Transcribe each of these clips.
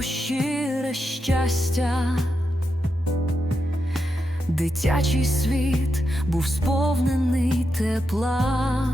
про щире щастя. Дитячий світ був сповнений тепла,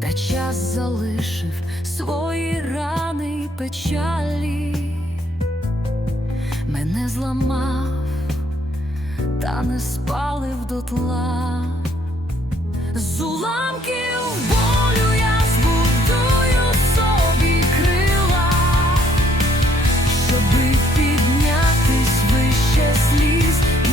та час залишив свої рани й печалі, мене зламав, та не спалив дотла. З уламків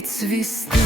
цвісти.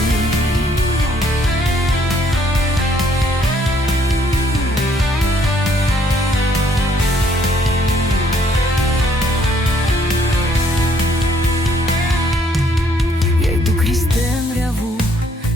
Я йду крізь темряву,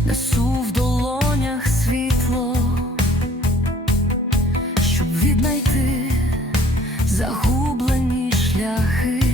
несу в долонях світло, щоб віднайти загублені шляхи,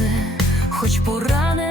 серце, хоч поранене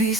і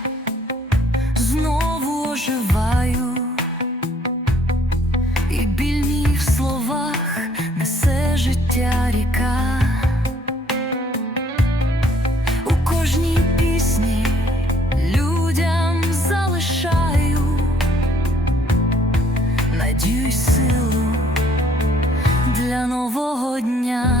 нового дня.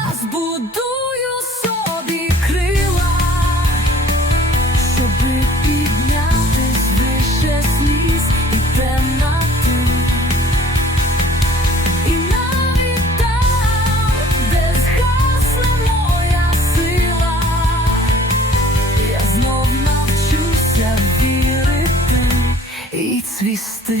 І цвісти.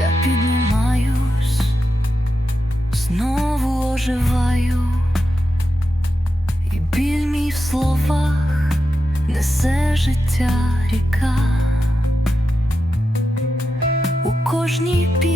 Я піднімаюсь, знову оживаю, і біль мій в словах несе життя ріка. У кожній пісні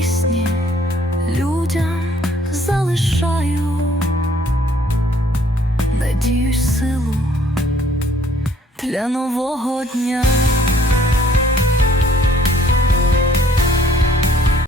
для нового дня.